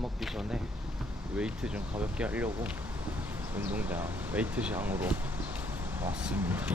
먹기 전에 웨이트 좀 가볍게 하려고 운동장 웨이트장으로 왔습니다.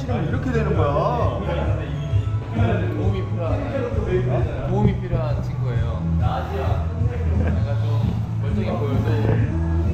치르면 이렇게 되는 거야? 도움이 필요한 도움이 필요한 친구예요. 제가 좀 멀쩡해 보여도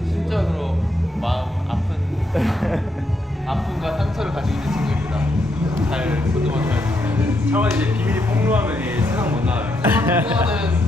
심적으로 마음 아픈 아픔과 상처를 가지고 있는 친구입니다. 잘 보듬어 줘야. 차원 이제 비밀이 폭로하면 이 세상 못 나와요. 이거는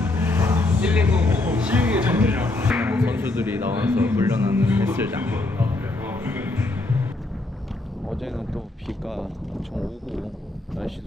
119 보고 시흥이 전문이죠. 선수들이 나와서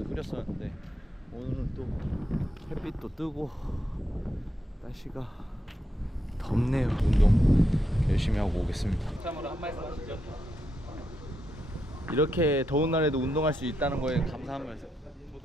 흐렸었는데 오늘은 또 햇빛도 뜨고 날씨가 덥네요. 운동 열심히 하고 오겠습니다. 이렇게 더운 날에도 운동할 수 있다는 거에 감사하면서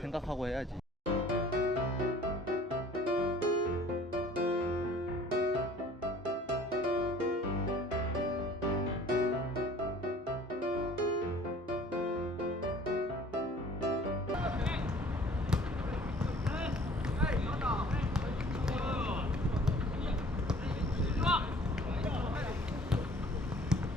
생각하고 해야지.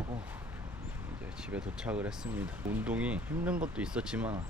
끝나고 이제 집에 도착을 했습니다. 운동이 힘든 것도 있었지만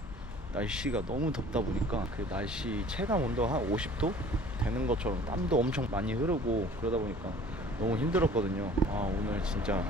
날씨가 너무 덥다 보니까 그 날씨 체감 온도가 한 50도 되는 것처럼 땀도 엄청 많이 흐르고 그러다 보니까 너무 힘들었거든요. 아 오늘 진짜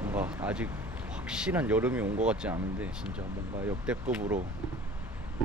뭔가 아직 확실한 여름이 온 것 같지 않은데 진짜 뭔가 역대급으로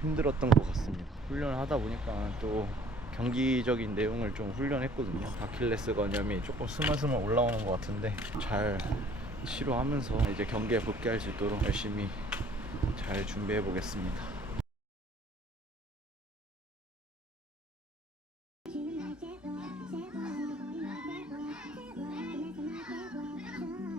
힘들었던 것 같습니다. 훈련을 하다 보니까 또 경기적인 내용을 좀 훈련했거든요. 아킬레스 건염이 조금 스멀스멀 올라오는 것 같은데 잘 치료하면서 이제 경기에 복귀할 수 있도록 열심히 잘 준비해 보겠습니다.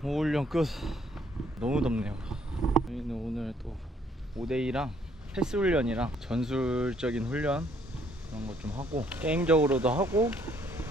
훈련 끝. 너무 덥네요. 저희는 오늘 또 5대2랑 패스 훈련이랑 전술적인 훈련 그런 것 좀 하고 게임적으로도 하고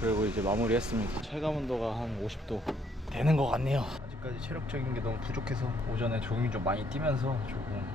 그리고 이제 마무리했습니다. 체감 온도가 한 50도 되는 것 같네요. 아직까지 체력적인 게 너무 부족해서 오전에 조깅 좀 많이 뛰면서 조금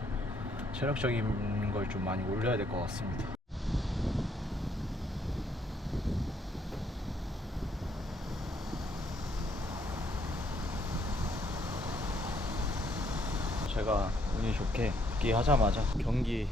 체력적인 걸 좀 많이 올려야 될 것 같습니다. 제가 운이 좋게 복귀하자마자 경기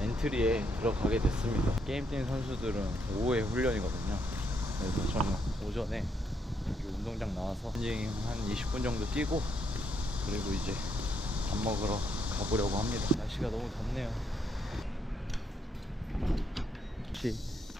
엔트리에 들어가게 됐습니다. 게임 뛰는 선수들은 오후에 훈련이거든요. 그래서 저는 오전에 여기 운동장 나와서 런닝 한 20분 정도 뛰고 그리고 이제 밥 먹으러 가보려고 합니다. 날씨가 너무 덥네요. 혹시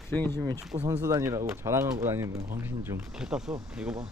수영시민 축구 선수단이라고 자랑하고 다니는 황신중 개 땄어 이거 봐.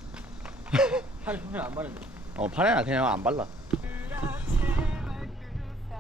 팔 손에 안 바른다. 어 팔에나 그냥 안 발라.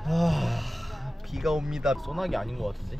아, 비가 옵니다. 소나기 아닌 것 같은데?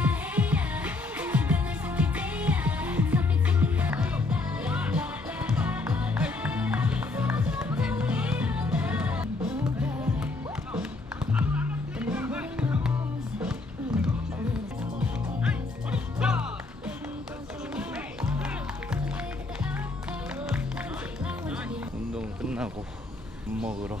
밥 먹으러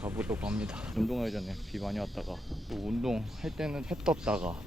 가보려고 합니다. 운동하기 전에 비 많이 왔다가 또 운동할 때는 해 떴다가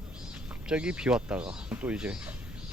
갑자기 비 왔다가 또 이제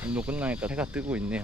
운동 끝나니까 해가 뜨고 있네요.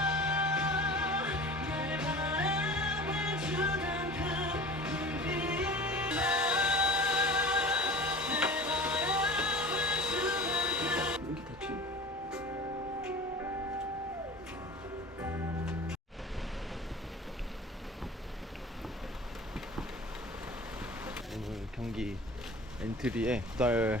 오늘 경기 엔트리에 두달한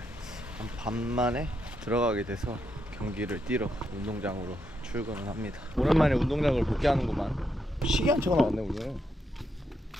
반만에 들어가게 돼서 경기를 뛰러 운동장으로 출근을 합니다. 오랜만에 운동장을 복귀하는구만. 시계 한 채가 나왔네 오늘.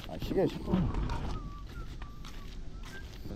아 시계 잠깐.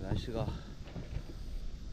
날씨가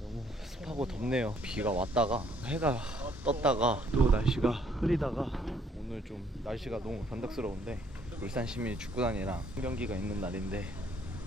너무 습하고 덥네요. 비가 왔다가 해가 떴다가 또 날씨가 흐리다가 오늘 좀 날씨가 너무 변덕스러운데 울산 시민이 축구단이랑 경기가 있는 날인데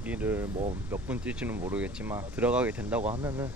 경기를 뭐 몇 분 뛸지는 모르겠지만 들어가게 된다고 하면은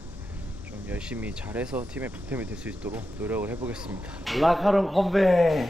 좀 열심히 잘해서 팀에 보탬이 될 수 있도록 노력을 해보겠습니다. 라카롱 컴백.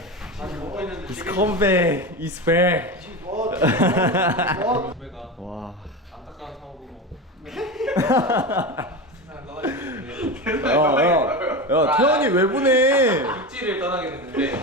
It's 컴백. It's back. 와. 안타까운 상황으로 야, 야, 야, 태연이 왜 보내? 육지를 떠나게 됐는데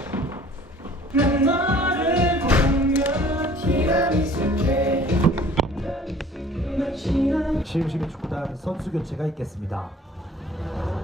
시흥시민 축구단 선수 교체가 있겠습니다.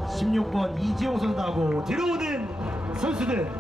16번 이지용 선수 나고 들어오는 선수들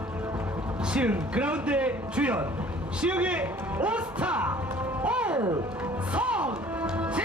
시흥 그라운드 주연 시흥의 오스타 오성진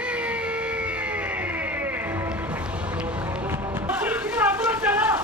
지금 안 불었잖아.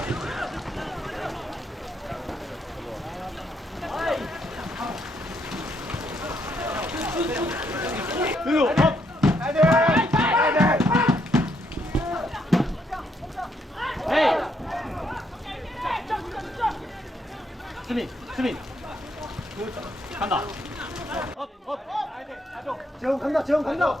재원 간다 재원 간다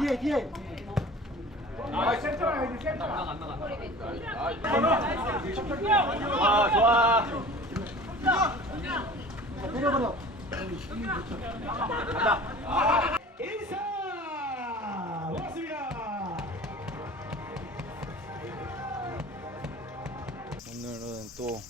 뒤에 뒤에 오늘은 또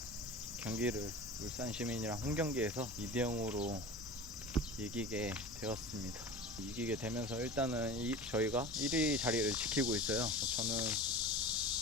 경기를 울산 시민이랑 홈 경기에서 2대 0으로 이기게 되었습니다. 이기게 되면서 일단은 이- 저희가 1위 자리를 지키고 있어요. 저는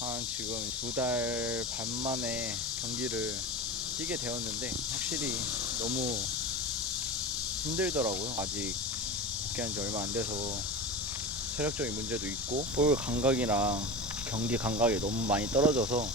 한 지금 두 달 반 만에 경기를 뛰게 되었는데 확실히 너무 힘들더라고요. 아직 복귀한 지 얼마 안 돼서 체력적인 문제도 있고 볼 감각이랑 경기 감각이 너무 많이 떨어져서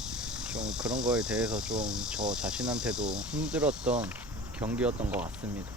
좀 그런 거에 대해서 좀 저 자신한테도 힘들었던 경기였던 것 같습니다.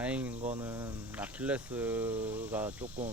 다행인 거는 아킬레스가 조금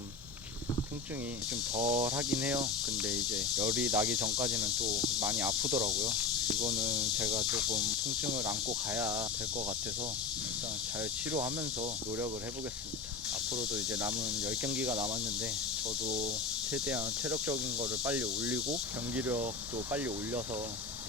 통증이 좀 덜 하긴 해요. 근데 이제 열이 나기 전까지는 또 많이 아프더라고요. 이거는 제가 조금 통증을 안고 가야 될 것 같아서 일단 잘 치료하면서 노력을 해보겠습니다. 앞으로도 이제 남은 10경기가 남았는데 저도 최대한 체력적인 거를 빨리 올리고 경기력도 빨리 올려서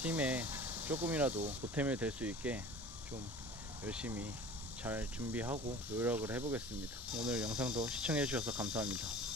팀에 조금이라도 보탬이 될 수 있게 좀 열심히 잘 준비하고 노력을 해보겠습니다. 오늘 영상도 시청해 주셔서 감사합니다.